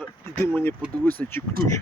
каже, іди мені подивися, чи ключ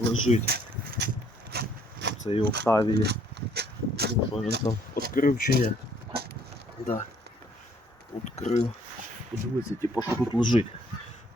лежить. в Цей Октавії. Що він там відкрив чи ні? Да. Відкрив. Подивися, типу, що тут лежить.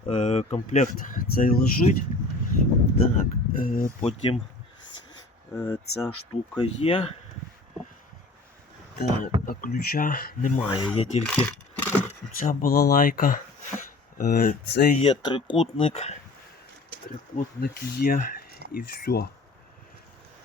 Е, комплект цей лежить. Так, е, потім е, ця штука є. Так, а ключа немає, є тільки ця балалайка. Е, це є трикутник. Трикутник є і все.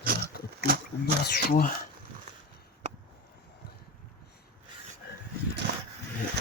Так, а тут у нас що?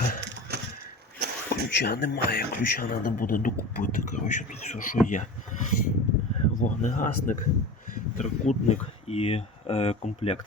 Е, Ключа немає, ключа треба буде докупити. Коротше, тут все, що є. Вогнегасник, трикутник і е, комплект.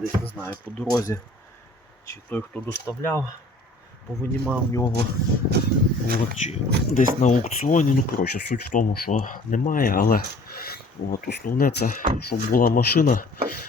Десь не знаю, по дорозі. Чи той, хто доставляв, повинімав в нього. От, чи десь на аукціоні. Ну, коротше, суть в тому, що немає, але от, основне це, щоб була машина,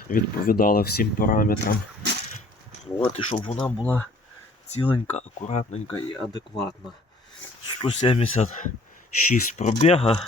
відповідала всім параметрам. От, і щоб вона була ціленька, акуратненька і адекватна. 176 пробіга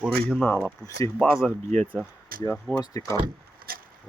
оригінала по всіх базах б'ється, діагностика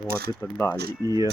от, і так далі. І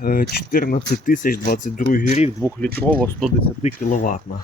14 тисяч 22 рік, 2-літрова, 110 кВт.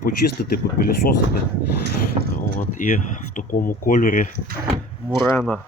Почистити, попілісосити. От, і в такому кольорі Мурена.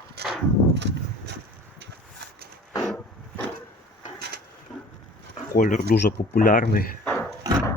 Колір дуже популярний,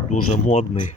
дуже модний.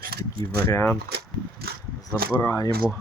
Ось такий варіант. Забираємо